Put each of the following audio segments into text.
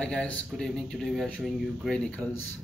Hi guys, good evening. Today we are showing you Gray Nicolls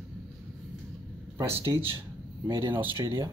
Prestige made in Australia.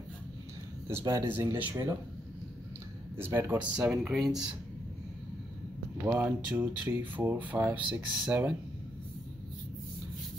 This bed is English willow. This bed got 7 greens. 1, 2, 3, 4, 5, 6, 7.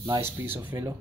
Nice piece of willow.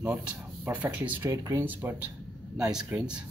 Not perfectly straight greens but nice greens.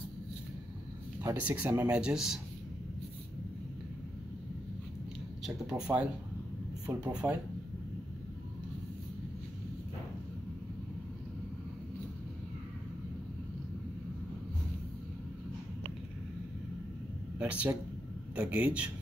36 mm edges. Check the profile, full profile. Let's check the gauge.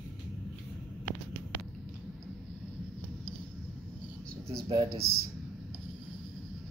So this bat is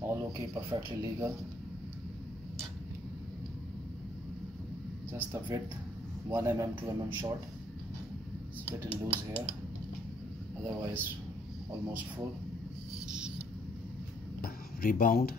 all okay perfectly legal. Just the width 1 mm 2 mm short. It's little loose here. Otherwise almost full. Rebound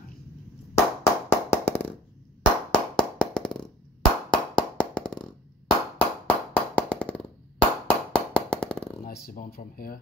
nice rebound from here.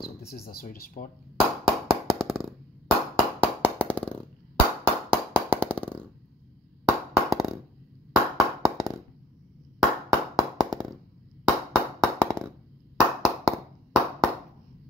So this is the sweet spot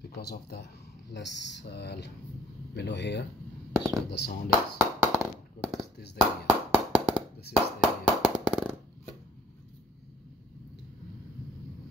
because of the less uh, below here so the sound is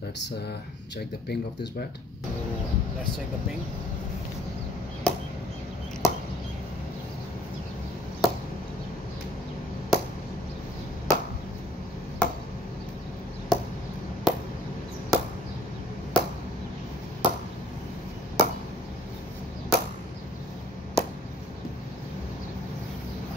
let's uh, check the ping of this bat. Let's check the ping.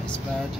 Nice bat.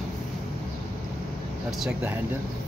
Let's check the handle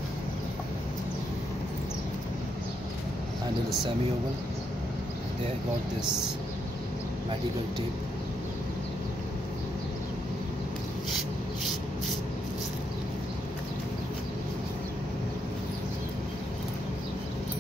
and in the semi-oval they got this medical tape.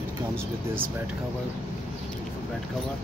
It comes with this bed cover beautiful bed cover.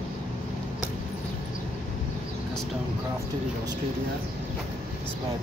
Custom crafted in Australia. This bed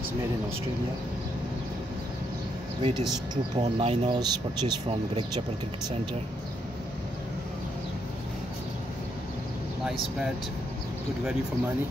is made in Australia. Weight is 2.9 ounce purchased from Greg Chappell Cricket Center nice bed, good value for money.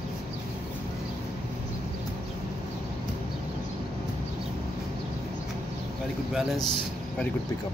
Very good balance very good pickup.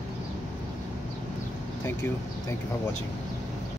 Thank you thank you for watching